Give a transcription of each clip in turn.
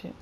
Hier.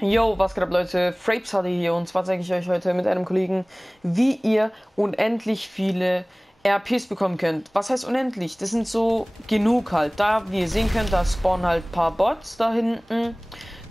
Yo, was geht ab Leute? Frapes hatte hier und zwar zeige ich euch heute mit einem Kollegen, wie ihr unendlich viele RPs bekommen könnt. Was heißt unendlich? Das sind so genug halt. Da, wie ihr sehen könnt, da spawnen halt ein paar Bots da hinten.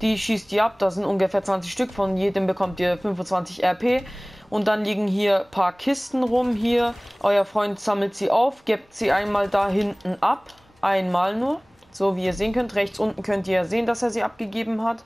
Die schießt ihr ab, da sind ungefähr 20 Stück, von jedem bekommt ihr 25 RP. Und dann liegen hier ein paar Kisten rum hier. Euer Freund sammelt sie auf, gebt sie einmal da hinten ab. Einmal nur. So wie ihr sehen könnt, rechts unten könnt ihr sehen, dass er sie abgegeben hat.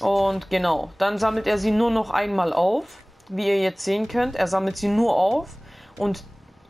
Und genau, dann sammelt er sie nur noch einmal auf. Wie ihr jetzt sehen könnt, er sammelt sie nur auf. Und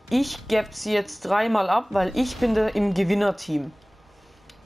ich gebe sie jetzt dreimal ab, weil ich bin der im Gewinnerteam.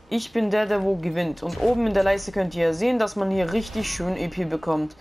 Ich bin der, der wo gewinnt. Und oben in der Leiste könnt ihr sehen, dass man hier richtig schön EP bekommt.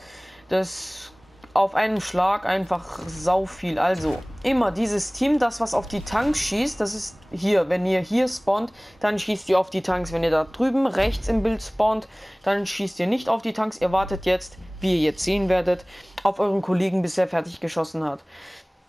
Das auf einen Schlag einfach sau viel. Also immer dieses Team, das was auf die Tanks schießt, das ist hier. Wenn ihr hier spawnt, dann schießt ihr auf die Tanks. Wenn ihr da drüben rechts im Bild spawnt, dann schießt ihr nicht auf die Tanks. Ihr wartet jetzt, wie ihr jetzt sehen werdet, auf euren Kollegen, bis er fertig geschossen hat.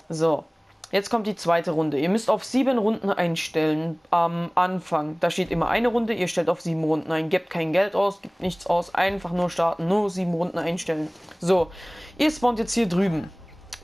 So, Jetzt kommt die zweite Runde. Ihr müsst auf sieben Runden einstellen am Anfang. Da steht immer eine Runde, ihr stellt auf sieben Runden ein. Gebt kein Geld aus, gebt nichts aus, einfach nur starten, nur sieben Runden einstellen. So, ihr spawnt jetzt hier drüben.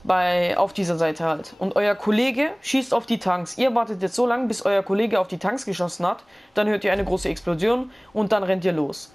Bei, auf dieser Seite halt. Und euer Kollege schießt auf die Tanks. Ihr wartet jetzt so lange, bis euer Kollege auf die Tanks geschossen hat. Dann hört ihr eine große Explosion und dann rennt ihr los.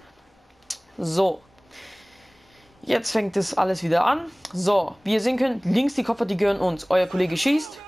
So, Jetzt fängt es alles wieder an. So, wie ihr sehen könnt, links die Koffer, die gehören uns. Euer Kollege schießt.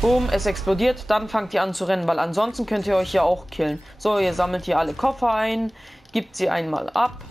Boom, es explodiert. Dann fangt ihr an zu rennen, weil ansonsten könnt ihr euch ja auch killen. So, ihr sammelt hier alle Koffer ein. Gibt sie einmal ab.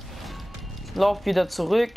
Lauft wieder zurück.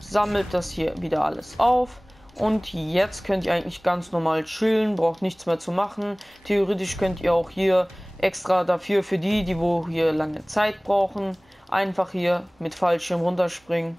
Sammelt das hier wieder alles auf. Und jetzt könnt ihr eigentlich ganz normal chillen, braucht nichts mehr zu machen. Theoretisch könnt ihr auch hier extra dafür für die, die wo hier lange Zeit brauchen, Einfach hier mit Fallschirm runterspringen.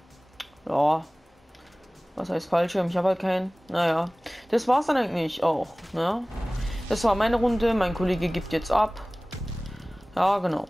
Ja. Was heißt Fallschirm? Ich habe halt keinen. Naja. Das war's dann eigentlich auch. Ne? Das war meine Runde. Mein Kollege gibt jetzt ab. Ja, genau.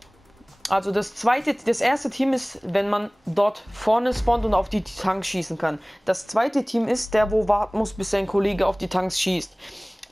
Also das zweite, das erste Team ist, wenn man dort vorne spawnt und auf die Tanks schießen kann. Das zweite Team ist der, wo warten muss, bis sein Kollege auf die Tanks schießt.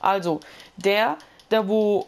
Also der, der wo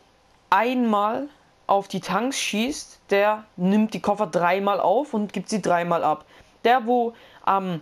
einmal auf die Tanks schießt, der nimmt die Koffer dreimal auf und gibt sie dreimal ab. Der, wo am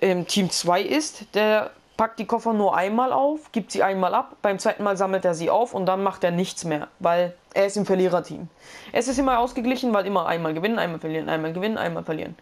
ähm, Team 2 ist, der packt die Koffer nur einmal auf, gibt sie einmal ab, beim zweiten Mal sammelt er sie auf und dann macht er nichts mehr, weil er ist im Verliererteam. Es ist immer ausgeglichen, weil immer einmal gewinnen, einmal verlieren, einmal gewinnen, einmal verlieren.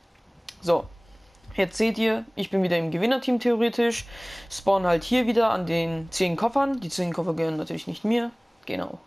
So, jetzt seht ihr, ich bin wieder im Gewinnerteam theoretisch, spawn halt hier wieder an den 10 Koffern, die 10 Koffer gehören natürlich nicht mir, genau.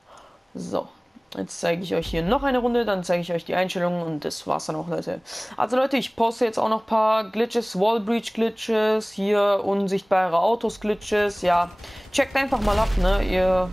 So, Jetzt zeige ich euch hier noch eine Runde, dann zeige ich euch die Einstellungen und das war's dann auch, Leute. Also Leute, ich poste jetzt auch noch ein paar Glitches, Wallbreach Glitches, hier unsichtbare Autos Glitches, ja. Checkt einfach mal ab, ne, ihr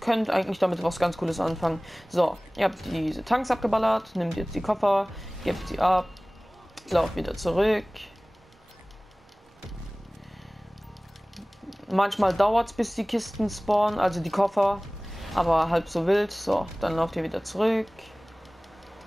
könnt eigentlich damit was ganz Cooles anfangen. So, ihr habt diese Tanks abgeballert, nehmt jetzt die Koffer, gebt sie ab, lauft wieder zurück. Manchmal dauert es, bis die Kisten spawnen, also die Koffer aber halb so wild. So, dann lauft ihr wieder zurück.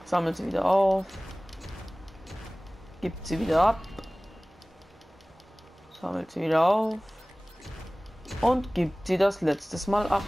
Sammelt sie wieder auf. Gibt sie wieder ab. Sammelt sie wieder auf. Und gibt sie das letztes Mal ab.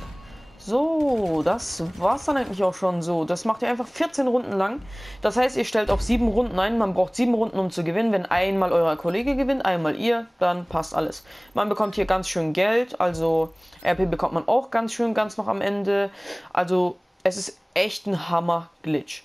So, das war's dann eigentlich auch schon so. Das macht ihr einfach 14 Runden lang. Das heißt, ihr stellt auf 7 Runden ein. Man braucht 7 Runden, um zu gewinnen. Wenn einmal euer Kollege gewinnt, einmal ihr, dann passt alles. Man bekommt hier ganz schön Geld. Also RP bekommt man auch ganz schön ganz noch am Ende. Also es ist echt ein Hammer-Glitch.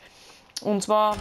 Und zwar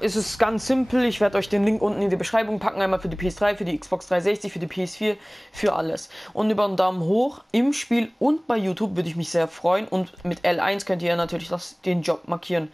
ist es ganz simpel. Ich werde euch den Link unten in die Beschreibung packen. Einmal für die PS3, für die Xbox 360, für die PS4, für alles. Und über einen Daumen hoch im Spiel und bei YouTube würde ich mich sehr freuen. Und mit L1 könnt ihr natürlich das, den Job markieren.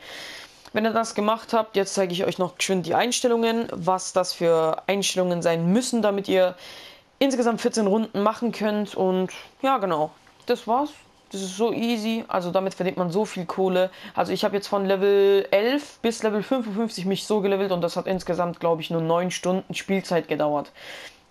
Wenn ihr das gemacht habt, jetzt zeige ich euch noch geschwind die Einstellungen, was das für Einstellungen sein müssen, damit ihr insgesamt 14 Runden machen könnt. Und ja, genau. Das war's. Das ist so easy. Also damit verdient man so viel Kohle. Also ich habe jetzt von Level 11 bis Level 55 mich so gelevelt und das hat insgesamt, glaube ich, nur 9 Stunden Spielzeit gedauert.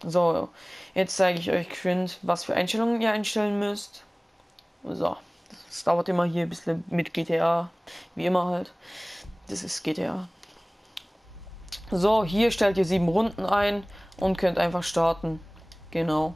So, jetzt zeige ich euch geschwind, was für Einstellungen ihr einstellen müsst. So, das dauert immer hier ein bisschen mit GTA, wie immer halt. Das ist GTA. So, hier stellt ihr sieben Runden ein und könnt einfach starten. Genau.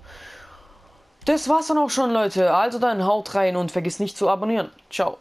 Das war's dann auch schon, Leute. Also dann haut rein und vergiss nicht zu abonnieren. Ciao.